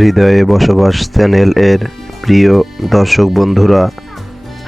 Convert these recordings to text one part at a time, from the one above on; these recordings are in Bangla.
হৃদয়ে বসবাস চ্যানেল এর প্রিয় দর্শক বন্ধুরা,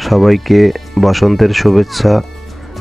সবাইকে বসন্তের শুভেচ্ছা।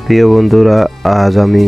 প্রিয় বন্ধুরা, আজ আমি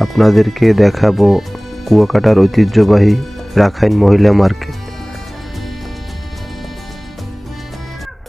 আপনাদেরকে দেখাবো কুয়াকাটার ঐতিহ্যবাহী রাখাইন মহিলা মার্কেট।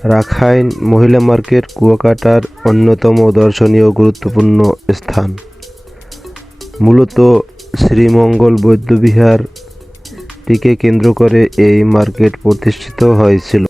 রাখাইন মহিলা মার্কেট কুয়াকাটার অন্যতম দর্শনীয় গুরুত্বপূর্ণ স্থান। মূলত শ্রীমঙ্গল বৌদ্ধবিহার টিকে কেন্দ্র করে এই মার্কেট প্রতিষ্ঠিত হয়েছিল।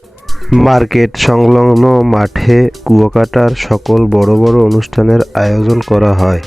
মার্কেট সংলগ্ন মাঠে কুয়াকাটার সকল বড় বড় অনুষ্ঠানের আয়োজন করা হয়।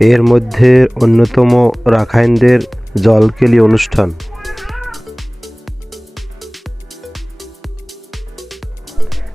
এর মধ্যে অন্যতম রাখাইনদের জলকেলি অনুষ্ঠান।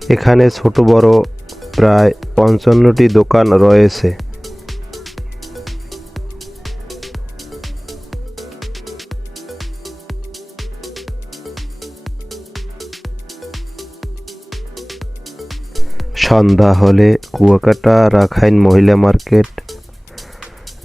এখানে ছোট বড় প্রায় পঞ্চান্নটি দোকান রয়েছে। সন্ধ্যা হলে কুয়াকাটা রাখাইন মহিলা মার্কেট।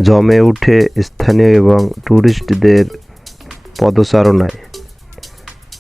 জমে উঠে স্থানীয় এবং ট্যুরিস্টদের পদচারণায়।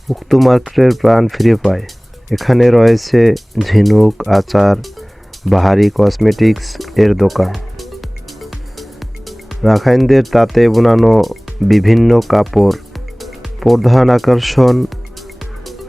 উক্ত মার্কেটের প্রাণ ফিরে পায়। এখানে রয়েছে ঝিনুক, আচার, বাহারি কসমেটিক্স এর দোকান। রাখাইনদের তাতে বোনানো বিভিন্ন কাপড়। প্রধান আকর্ষণ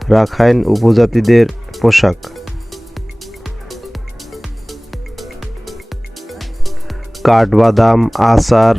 রাখাইন উপজাতিদের পোশাক। কাঠবাদাম, আচার,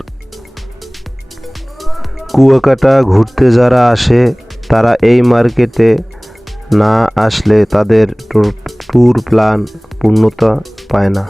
কুয়াকাটা ঘুরতে যারা আসে, তারা এই মার্কেটে না আসলে তাদের ট্যুর- প্ল্যান পূর্ণতা পায় না।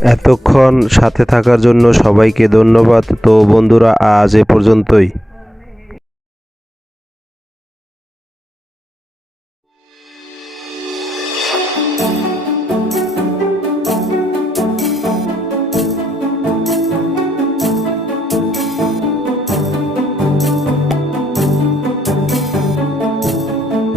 এতক্ষণ সাথে থাকার জন্য সবাইকে ধন্যবাদ। তো বন্ধুরা, আজ এ পর্যন্তই।